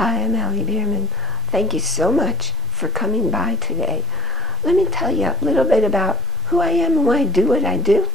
Hi, I'm Ali Bierman. Thank you so much for coming by today. Let me tell you a little bit about who I am and why I do what I do.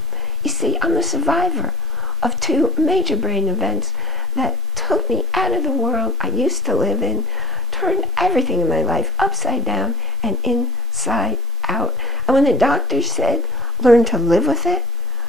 You see, I'm a survivor of two major brain events that took me out of the world I used to live in, turned everything in my life upside down and inside out. And when the doctors said, learn to live with it,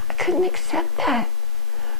I couldn't accept that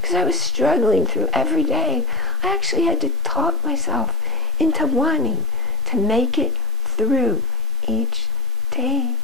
because I was struggling through every day. I actually had to talk myself into wanting to make it through each day.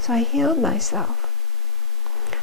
So I healed myself.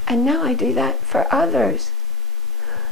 And now I do that for others.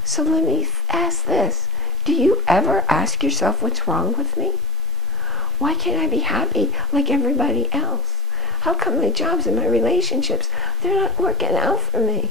So let me ask this. Do you ever ask yourself what's wrong with me? Why can't I be happy like everybody else? How come my jobs and my relationships, they're not working out for me?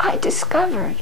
I discovered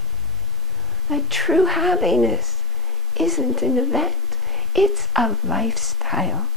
that true happiness isn't an event. It's a lifestyle.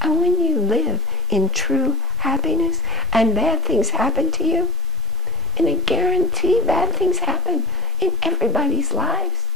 And when you live in true happiness and bad things happen to you, and I guarantee bad things happen in everybody's lives.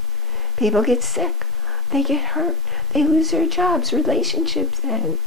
People get sick, they get hurt, they lose their jobs, relationships end,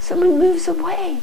someone moves away.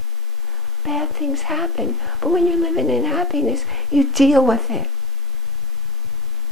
Bad things happen. But when you're living in happiness, you deal with it.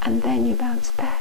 And then you bounce back.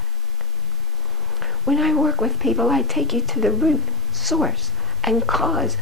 When I work with people, I take you to the root, source, and cause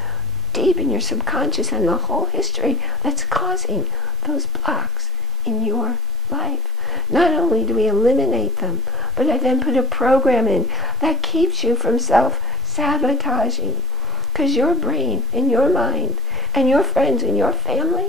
deep in your subconscious and the whole history that's causing those blocks in your life. Not only do we eliminate them, but I then put a program in that keeps you from self-sabotaging. Because your brain and your mind and your friends and your family,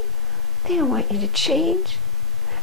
they don't want you to change.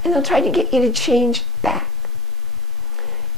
And they'll try to get you to change back.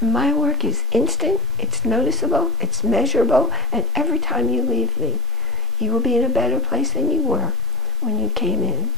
My work is instant, it's noticeable, it's measurable, and every time you leave me, you will be in a better place than you were when you came in.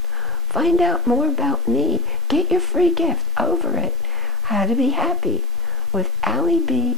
Find out more about me. Get your free gift over it. How to be happy with AllieB.com.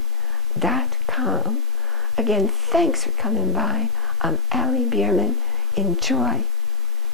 Again, thanks for coming by. I'm Ali Bierman. Enjoy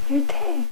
your day.